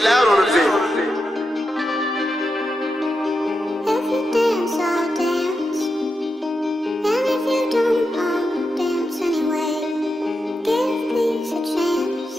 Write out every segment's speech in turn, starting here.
DJ Loud on the beat. If you dance, I'll dance. And if you don't, I'll dance anyway. Give peace a chance.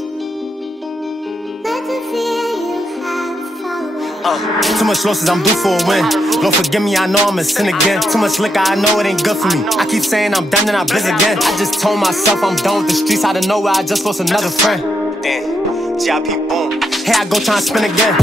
Let the fear you have fall away. Uh, too much losses, I'm due for a win. Lord forgive me, I know I'm a sin again. Too much liquor, I know it ain't good for me. I keep saying I'm done and I blizz again. I just told myself I'm done with the streets out of nowhere. I just lost another friend. Damn, GIP boom. Here I go try to spin again.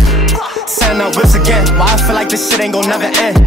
Setting up whips again. Why I feel like this shit ain't gon' never end.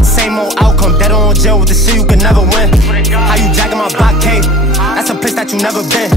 Same old outcome, dead on jail with the shit you can never win. How you jacking my block blockade? That's a place that you never been.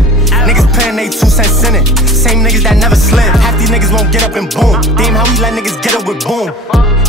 Niggas paying they two cents in it. Same niggas that never slid. Half these niggas won't get up and boom. Damn, how we let niggas get up with boom.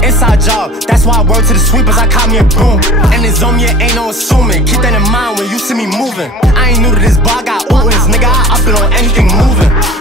Inside job, that's why I work to the sweepers, I caught me a broom. And it's on me, it ain't no assuming. Keep that in mind when you see me moving. I ain't new to this, but I got ootings, nigga. I up it on anything moving.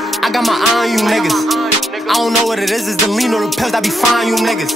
What it is, it's the lean or the pills that be frying you niggas.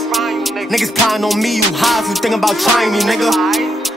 Niggas plotting on me, you high if you think about trying me, nigga.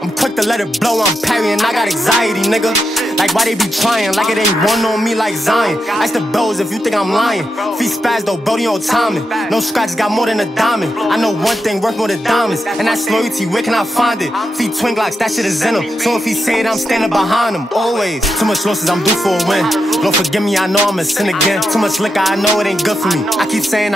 I'm quick to let it blow, I'm parrying, I got anxiety, nigga. Like why they be trying, like it ain't one on me like Zion. Ice the bells if you think I'm lying. Feet spaz though, Brody on timing. No scratches got more than a diamond. I know one thing worth more than diamonds, and that's loyalty. Where can I find it? Feet twin glocks, that shit is in him. So if he say it, I'm standing behind him. Always. Too much losses, I'm due for a win. Lord forgive me, I know I'm a sin again. Too much liquor, I know it ain't good for me. I keep saying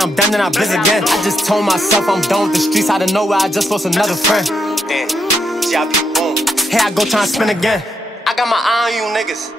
I'm done and I blizz again. I just told myself I'm done with the streets out of nowhere. I just lost another friend. Damn, GIP boom. Here I go trying to spin again. Got my eye on you niggas.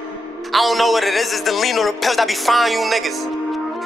I don't know what it is, it's the lean or the pills that be frying you niggas.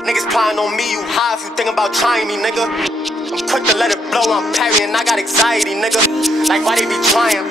Niggas plotting on me, you high if you think about trying me, nigga. I'm quick to let it blow, I'm parrying, I got anxiety, nigga. Like why they be trying?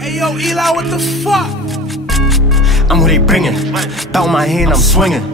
Hey yo, Eli, what the fuck? I'm who they bringing. Bout my hand, I'm swinging.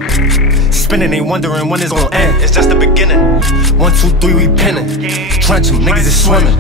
Spinning, they wondering when it's gonna end. It's just the beginning. One, two, three, we pinning. Trench 'em, niggas is swimming.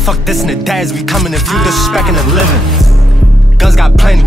Fuck this and the dads, we coming if you disrespecting the living. Guns got plenty.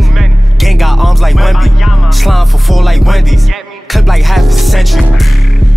Gang got arms like Wemby. Slime for four like Wendy's. Clip like half a century.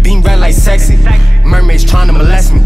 Beam red like sexy. Mermaids trying to molest me.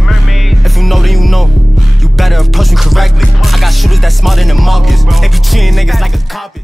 If you know, then you know. You better approach me correctly. I got shooters that smarter than Marcus. They be treating niggas like a carpet.